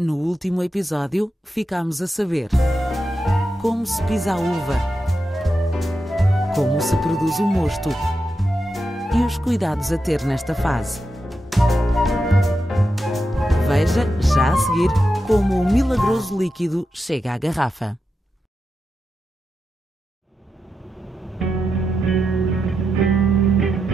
No último episódio, ficámos a saber como se pisa a uva, como se produz o mosto e os cuidados a ter nesta fase. Veja já a seguir como o milagroso líquido chega à garrafa.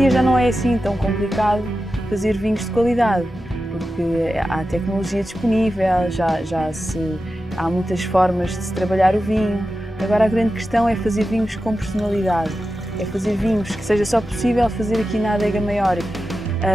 Dia já não é assim tão complicado fazer vinhos de qualidade, porque há tecnologia disponível, já, já se, há muitas formas de se trabalhar o vinho. Agora a grande questão é fazer vinhos com personalidade, é fazer vinhos que seja só possível fazer aqui na adega maior. Uh,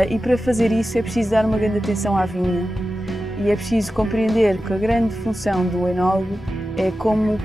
e para fazer isso é preciso dar uma grande atenção à vinha e é preciso compreender que a grande função do enólogo é como.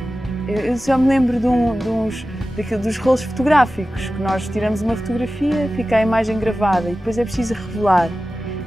Eu só me lembro de, um, de uns daquilo, dos rolos fotográficos, que nós tiramos uma fotografia, fica a imagem gravada e depois é preciso revelar.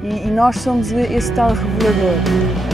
E, e nós somos esse tal revelador.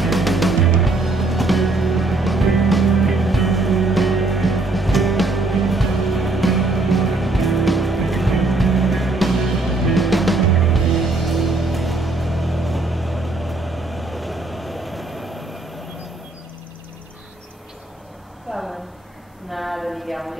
Nada, digamos.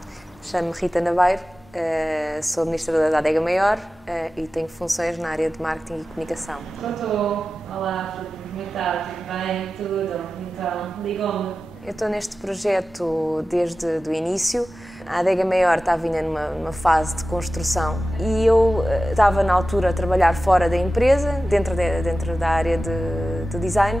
Chamo-me Rita Naveiro, eh, sou administradora da Adega Maior eh, e tenho funções na área de marketing e comunicação. Estou, olá, como está? Tudo bem? Tudo. Então, ligou-me. Eu estou neste projeto desde o início. A Adega Maior estava vinha numa, numa, fase de construção e eu eh, estava na altura a trabalhar fora da empresa, dentro, de, dentro da área de, de design,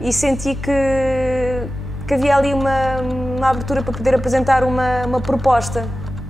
e senti que que havia ali uma, uma abertura para poder apresentar uma, uma proposta.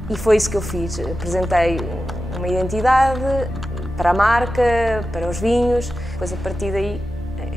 E foi isso que eu fiz. Apresentei uma identidade para a marca, para os vinhos. Depois, a partir daí,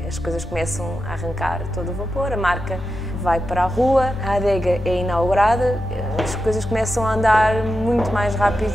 as coisas começam a arrancar todo o vapor. A marca vai para a rua, a adega é inaugurada, as coisas começam a andar muito mais rápido.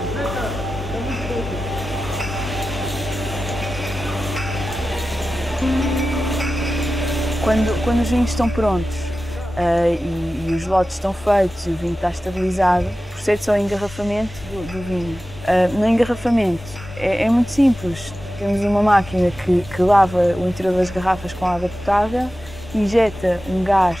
Quando, quando os vinhos estão prontos uh, e, e, os lotes estão feitos e o vinho está estabilizado, procede-se ao engarrafamento do, do vinho. Uh, no engarrafamento é, é, muito simples. Temos uma máquina que, que lava o interior das garrafas com água potável, injeta um gás,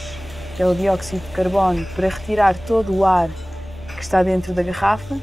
que é o dióxido de carbono, para retirar todo o ar que está dentro da garrafa.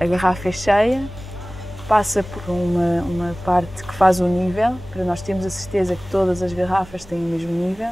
A garrafa é cheia, passa por uma, uma parte que faz o nível, para nós termos a certeza que todas as garrafas têm o mesmo nível.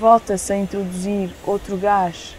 Volta-se a introduzir outro gás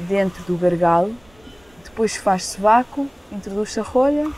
dentro do gargalo, depois faz-se vácuo, introduz-se a rolha uh,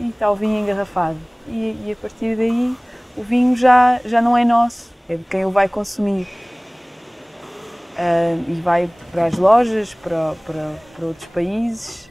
e está o vinho engarrafado. E, e, a partir daí o vinho já, já não é nosso, é de quem o vai consumir. Uh, e vai para as lojas, para, para, para outros países.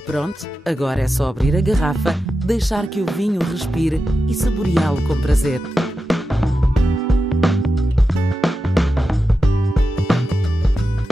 E pronto, agora é só abrir a garrafa, deixar que o vinho respire e saboreá-lo com prazer.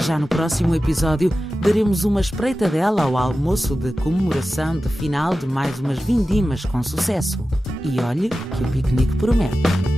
Já no próximo episódio, daremos uma espreitadela ao almoço de comemoração de final de mais umas vindimas com sucesso. E olhe que o piquenique promete.